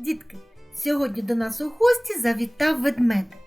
Дітки, сьогодні до нас у гості завітав ведмедик.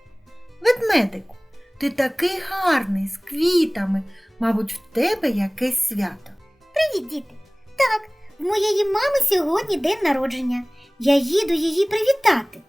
Ведмедику, ти такий гарний, з квітами, мабуть, в тебе якесь свято. Привіт, діти! Так, в моєї мами сьогодні день народження. Я їду її привітати.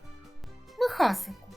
Михасику,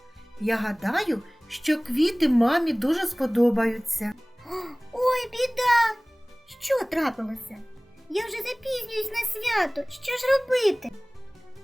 я гадаю, що квіти мамі дуже сподобаються. Ой, біда! Що трапилося? Я вже запізнююсь на свято. Що ж робити?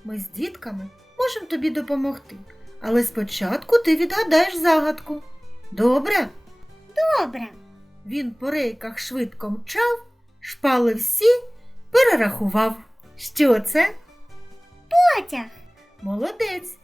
Ми з дітками можемо тобі допомогти, але спочатку ти відгадаєш загадку. Добре? Добре. Він по рейках швидко мчав, шпали всі, перерахував. Що це? Потяг. Молодець.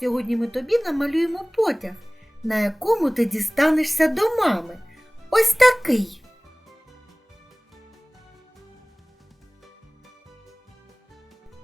Сьогодні ми тобі намалюємо потяг, на якому ти дістанешся до мами. Ось такий.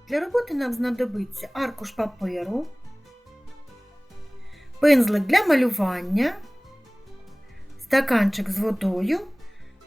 Для роботи нам знадобиться аркуш паперу, пензлик для малювання, стаканчик з водою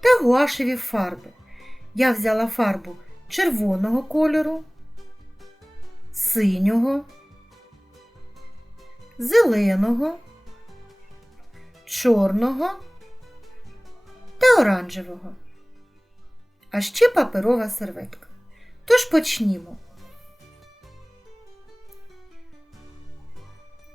та гуашеві фарби. Я взяла фарбу червоного кольору, синього, зеленого, чорного та оранжевого. А ще паперова серветка. Тож почнімо.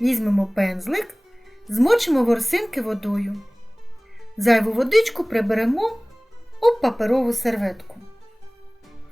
Візьмемо пензлик, змочимо ворсинки водою. Зайву водичку приберемо об паперову серветку.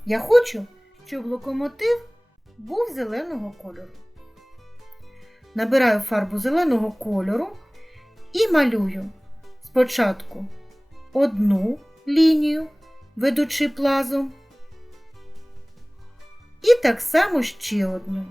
Я хочу, щоб локомотив був зеленого кольору. Набираю фарбу зеленого кольору і малюю спочатку одну лінію, ведучи плазом, і так само ще одну.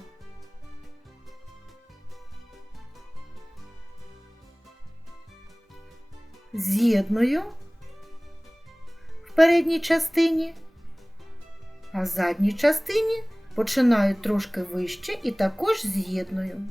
З'єдную в передній частині, а в задній частині починаю трошки вище і також з'єдную.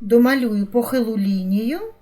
Домалюю похилу лінію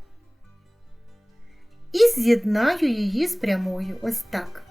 і з'єднаю її з прямою. Ось так.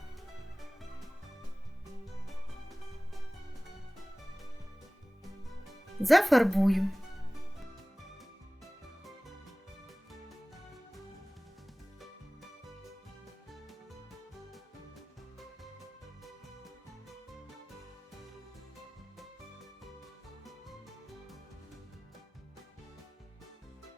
Зафарбую.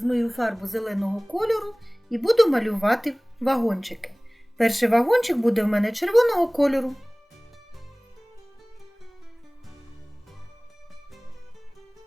Змию фарбу зеленого кольору і буду малювати вагончики. Перший вагончик буде в мене червоного кольору.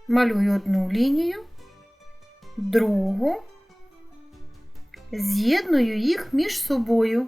Малюю одну лінію, другу, з'єдную їх між собою.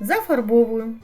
Зафарбовую.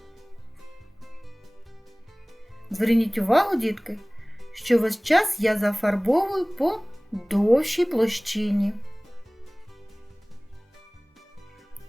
Зверніть увагу, дітки, що весь час я зафарбовую по довшій площині.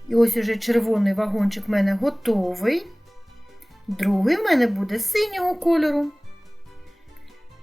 І ось уже червоний вагончик в мене готовий. Другий в мене буде синього кольору.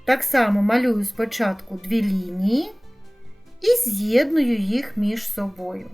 Так само малюю спочатку дві лінії і з'єдную їх між собою.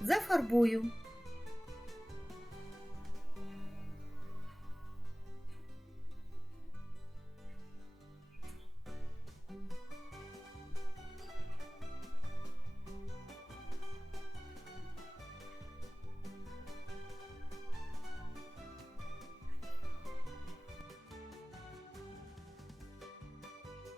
Зафарбую.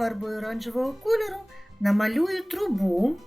Фарбою оранжевого кольору намалюю трубу.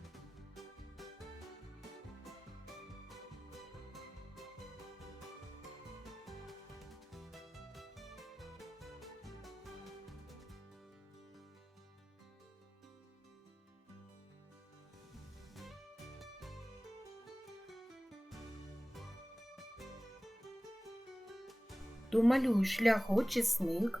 Домалюю шляхоочисник.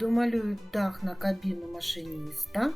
Домалюю дах на кабіну машиніста.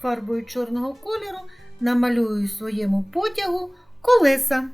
Фарбою чорного кольору намалюю своєму потягу колеса.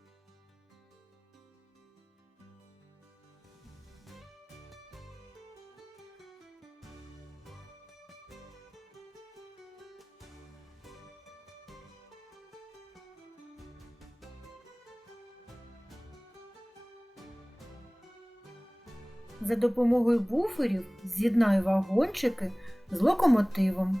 За допомогою буферів з'єднаю вагончики з локомотивом.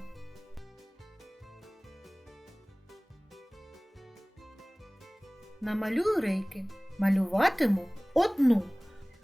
Намалюю рейки. Малюватиму одну,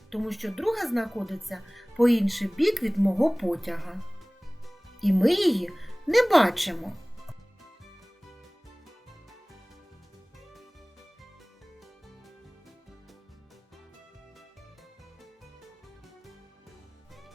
тому що друга знаходиться по інший бік від мого потяга. І ми її не бачимо.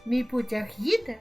Мій потяг їде,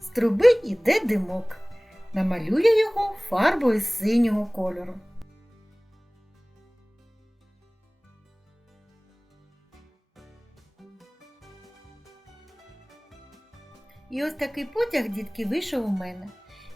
з труби іде димок. Намалюю його фарбою синього кольору. І ось такий потяг, дітки, вийшов у мене.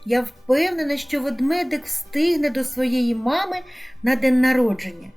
Я впевнена, що ведмедик встигне до своєї мами на день народження.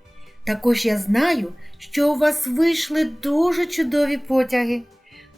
Також я знаю, що у вас вийшли дуже чудові потяги.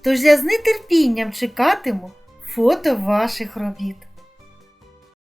Тож я з нетерпінням чекатиму фото ваших робіт.